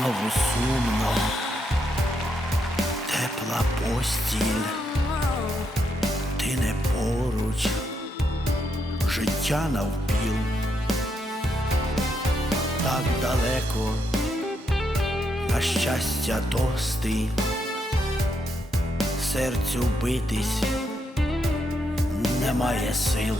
знову сумно, тепла постіль, ти не поруч, життя навпіл, так далеко, на щастя тости, серцю битись немає сил.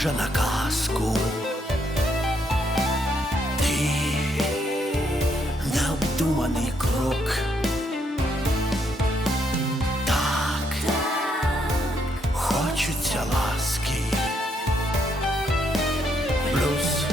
Схожа на казку. Ти необдуманий крок. Так, хочуться ласки. Плюс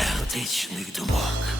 еротичних думок.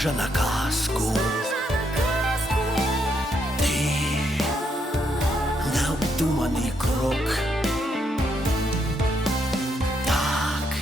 Схожа на казку. Ти необдуманий крок. Так,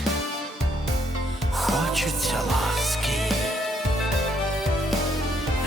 хочеться ласки.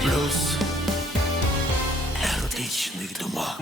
Плюс еротичних думок.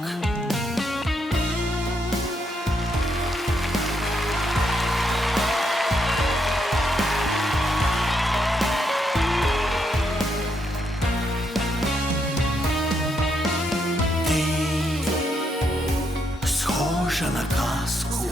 Казку.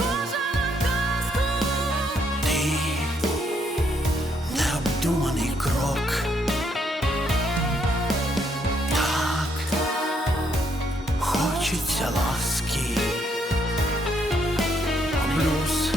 Ти необдуманий крок. Так, хочеться ласки. Блюз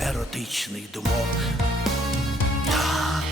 еротичних думок. Так,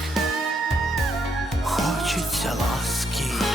хочеться ласки.